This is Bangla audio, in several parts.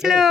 চলো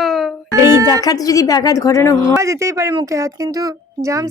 এই দেখাতে যদি ব্যাঘাত ঘটানো হয়। যেতেই পারে মুখে হাত কিন্তু জাম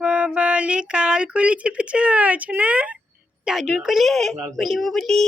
বাবালে কাল কোলে চেপেছ না? দাদুর কোলে? বলি বলি।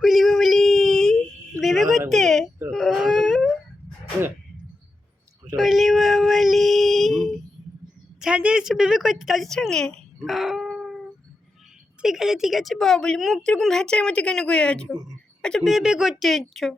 বলি বলি। ভেবে করতে? বলি বলি। ছাদে এসে ভেবে করতে তাদের সঙ্গে। ঠিক আছে ঠিক আছে বাবুলি মুখ তো এরকম ভ্যাচার মতো কেন করে আছো? আচ্ছা বেবে করতে এসছো।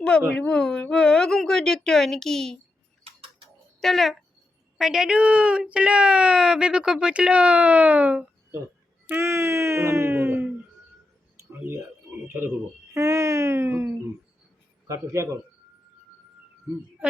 বাবুলি বাবুলি ওরকম করে দেখতে হয় নাকি? চলো মা দাদু চলো বেবে করব চলো।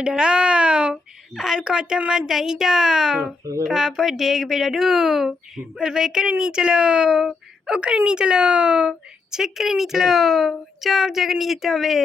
দাঁড়াও। আর কত মাছ দাই দাও। তারপর দেখবে দাদু। বলব এখানে নিয়ে চলো ওখানে নিয়ে চলো সেখানে নিয়ে চলো। সব জায়গায় নিয়ে যেতে হবে।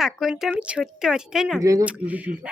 এখন তো আমি ছোট্ট আছি তাই না?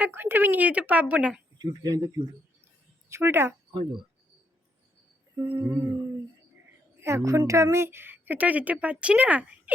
এখন তো আমি নিয়ে যেতে পারব না। চুলটা হয় এখন তো আমি কোথাও যেতে পারছি না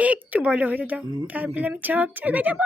একটু বলো হতে দাও। তারপরে আমি সব জায়গায় যাব।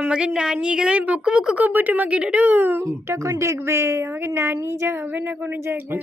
আমাকে না নিয়ে গেলে আমি বকু বকু করব তোমাকে হুম, তখন দেখবে আমাকে না নিয়ে যাওয়া হবে না কোনো জায়গায়।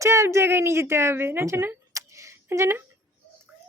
সব জায়গায় নিয়ে যেতে হবে। না আচ্ছা। না না না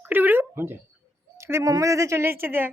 কুটু মোমো দাদা চলে এসছে দেখ।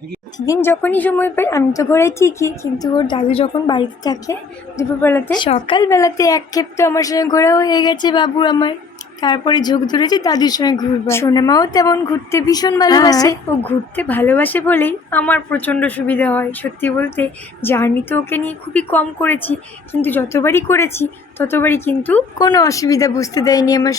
দিন যখনই সময় পাই আমি তো ঘোরাই ঠিকই কিন্তু ওর দাদু যখন বাড়িতে থাকে দুপুরবেলাতে সকালবেলাতে এক ক্ষেপ তো আমার সঙ্গে ঘোরা হয়ে গেছে বাবু আমার। তারপরে ঝোঁক ধরেছে দাদুর সঙ্গে ঘুরবার। সোনামাও তেমন ঘুরতে ভীষণ ভালোবাসে। ও ঘুরতে ভালোবাসে বলেই আমার প্রচণ্ড সুবিধা হয়। সত্যি বলতে জার্নি তো ওকে নিয়ে খুবই কম করেছি কিন্তু যতবারই করেছি ততবারই কিন্তু কোনো অসুবিধা বুঝতে দেয়নি আমার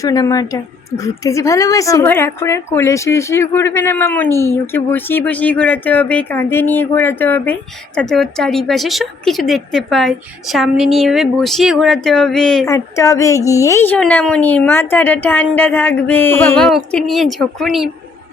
সোনামাটা। ঘুরতে যে ভালোবাসি। আবার এখন আর কোলে শুয়ে শুয়ে ঘুরবে না মামনি। ওকে বসিয়ে বসিয়ে ঘোরাতে হবে কাঁধে নিয়ে ঘোরাতে হবে যাতে ওর চারিপাশে সব কিছু দেখতে পায়। সামনে নিয়ে এভাবে বসিয়ে ঘোরাতে হবে। আর তবে গিয়েই সোনামণির মাথাটা ঠান্ডা থাকবে। বাবা ওকে নিয়ে যখনই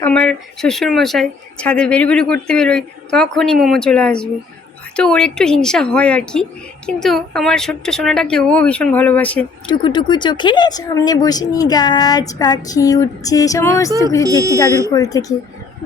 আমার শ্বশুরমশাই ছাদে বেরি বেরি করতে বেরোয় তখনই মোমো চলে আসবে। হয়তো ওর একটু হিংসা হয় আর কি কিন্তু আমার ছোট্ট সোনাটাকে ও ভীষণ ভালোবাসে। টুকু টুকু চোখে সামনে বসে নিয়ে গাছ পাখি উঠছে সমস্ত কিছু দেখি দাদুর কোল থেকে।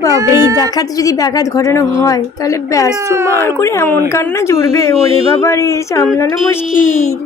বাবা এই দেখাতে যদি ব্যাঘাত ঘটানো হয় তাহলে ব্যাস মার করে এমন কান্না জুড়বে ওরে বাবা রে সামলানো মুশকিল।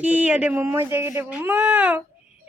কি? আরে মোমো দেখে দে মোমো।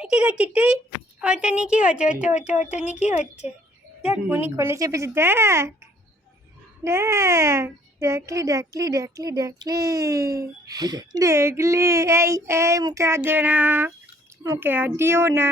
কি করছিস তুই? ওটা নিয়ে কি হচ্ছে ওটা ওটা ওটা নিয়ে কি হচ্ছে। দেখ উনি খোলে চেপেছে দেখ দেখ। দেখলি দেখলি দেখলি দেখলি। দেখলি। এই এই মুখে হাত দেবে না। মুখে হাত দিও না।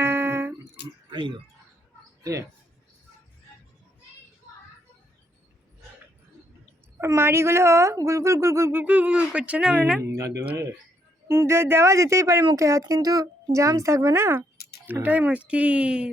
মাড়িগুলো গুলগুল গুলগুল গুলগুল গুলগুল করছে না না? দেওয়া যেতেই পারে মুখে হাত কিন্তু জামস থাকবে না। ওটাই মুশকিল।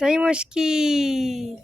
ওটাই মুশকিল।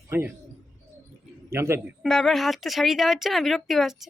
থাকবে বারবার হাতটা ছাড়িয়ে দেওয়া হচ্ছে না বিরক্তি পাচ্ছে।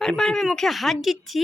বারবার আমি মুখে হাত দিচ্ছি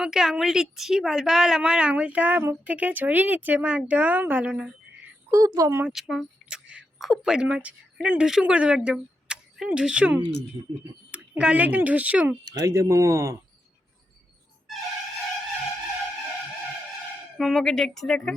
মুখে আঙুল দিচ্ছি বালবাল আমার আঙুলটা মুখ থেকে ছড়িয়ে নিচ্ছে। মা একদম ভালো না। খুব বদমাছ মা। খুব বদমাছ একদম ঢুসুম করে দেবো একদম। ঢুসুম গালে একদম ঢুসুম মোমোকে দেখছে দেখো।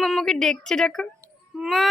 মোমোকে দেখছে দেখো। মা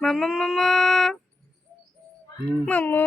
মামা মামা মোমো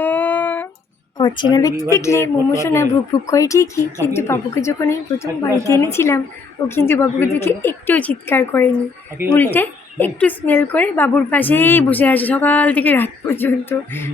অচেনা ব্যক্তি দেখলে মোমো সোনা ভুক ভুক করে ঠিকই কিন্তু বাবুকে যখন আমি প্রথম বাড়িতে এনেছিলাম ও কিন্তু বাবুকে দেখে একটুও চিৎকার করেনি। উল্টে একটু স্মেল করে বাবুর পাশেই বসে আছে সকাল থেকে রাত পর্যন্ত।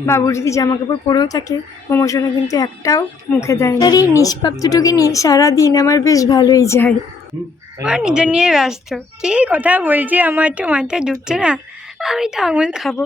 বাবুর যদি জামা কাপড় পরেও থাকে মোমো সোনা কিন্তু একটাও মুখে দেয় আর এই নিষ্পাপ দুটোকে নিয়ে সারাদিন আমার বেশ ভালোই যায়। হুম, আমার নিজের নিয়ে ব্যস্ত। কে কথা বলছে? আমার তো মাথায় ঢুকছে না। আমি তো আঙুল খাব।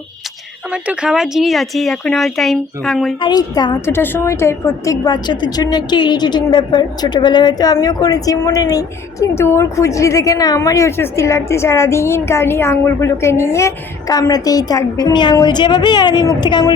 আমার তো খাওয়ার জিনিস আছে এখন অল টাইম আঙুল। আর এই দাঁতটা সময়টাই প্রত্যেক বাচ্চাদের জন্য একটা ইরিটেটিং ব্যাপার। ছোটোবেলায় হয়তো আমিও করেছি মনে নেই। কিন্তু ওর খুজলি থেকে না আমারই অস্বস্তি লাগছে। সারাদিন খালি আঙুলগুলোকে নিয়ে কামড়াতেই থাকবে। আমি আঙুল যেভাবেই আর আমি মুখ থেকে আঙুল